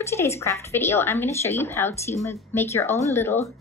For today's craft video, I'm gonna show you how to make your own little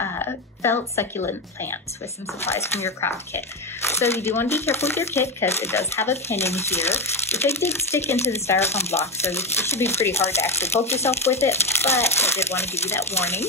uh, felt succulent plant with some supplies from your craft kit. So you do want to be careful with your kit because it does have a pin in here. The big did stick into the styrofoam block, so it should be pretty hard to actually poke yourself with it, but I did want to give you that warning.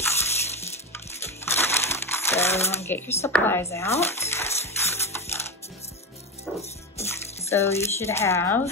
So get your supplies out. So you should have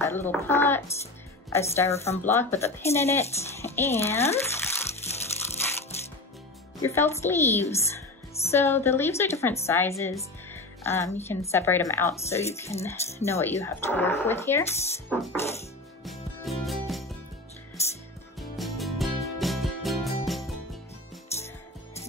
a little pot, a styrofoam block with a pin in it, and your felt leaves. So the leaves are different sizes. Um, you can separate them out so you can know what you have to work with here.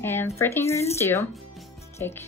And first thing you're gonna do, take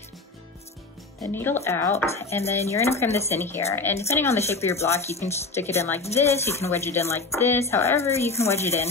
the needle out and then you're gonna cram this in here. And depending on the shape of your block, you can stick it in like this, you can wedge it in like this, however you can wedge it in.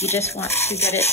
You just want to get it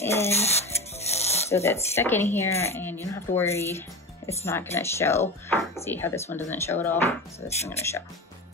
in so that's stuck in here and you don't have to worry, it's not gonna show. See how this one doesn't show at all? So this one gonna show.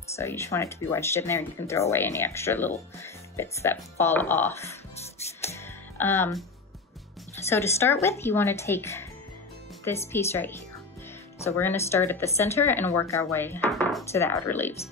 So you just want it to be wedged in there and you can throw away any extra little bits that fall off. Um, so to start with, you wanna take this piece right here. So we're gonna start at the center and work our way to the outer leaves.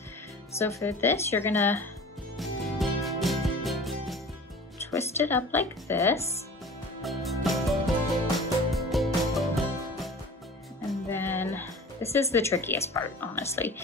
So for this, you're gonna twist it up like this. And then this is the trickiest part, honestly.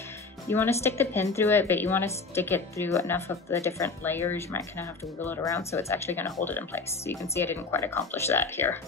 You wanna stick the pin through it, but you wanna stick it through enough of the different layers. You might kinda have to wiggle it around so it's actually gonna hold it in place. So you can see I didn't quite accomplish that here.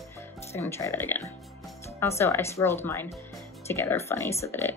So I'm gonna try that again. Also, I rolled mine together funny so that it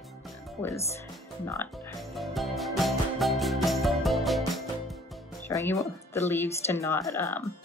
was not showing you the leaves to not um,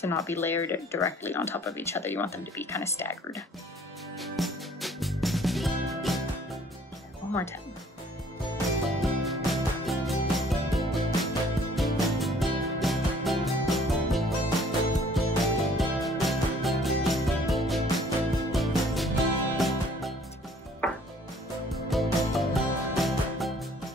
to not be layered directly on top of each other. You want them to be kind of staggered. One more time.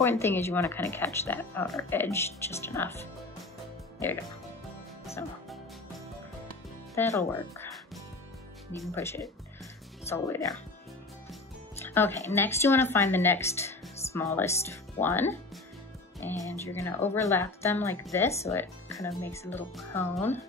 Important thing is you want to kind of catch that outer edge just enough. There you go. So that'll work. You can push it. It's all the way there. Okay, next you want to find the next smallest one and you're gonna overlap them like this so it kind of makes a little cone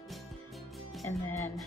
and then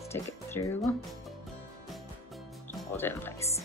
stick it through hold it in place.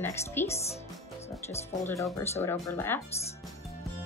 The next piece. So just fold it over so it overlaps.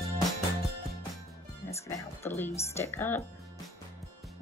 And it's gonna help the leaves stick up.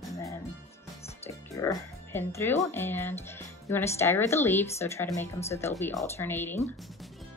And then stick your pin through and you wanna stagger the leaves, so try to make them so they'll be alternating.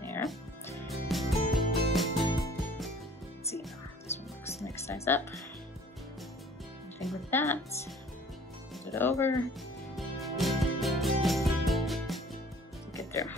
There. Let's see, this one looks next size up. Same with that. Fold it over. Get through.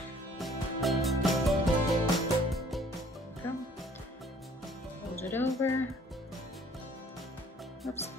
It over. Oops.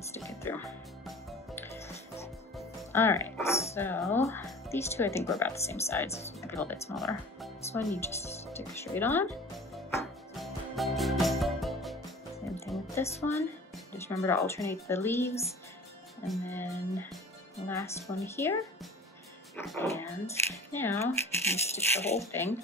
stick it through. All right, so these two I think were about the same size, maybe a little bit smaller. This one you just stick straight on. Same thing with this one. Just remember to alternate the leaves. And then the last one here. And now I'm stick the whole thing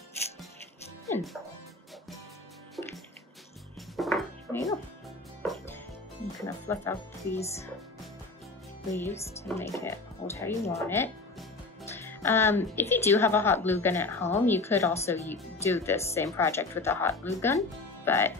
in. There you go. I'm gonna out these leaves to make it hold how you want it. Um, if you do have a hot glue gun at home, you could also do this same project with a hot glue gun, but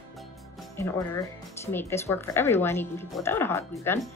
in order to make this work for everyone, even people without a hot glue gun,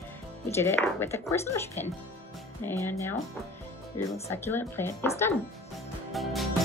we did it with a corsage pin. And now little succulent plant is done.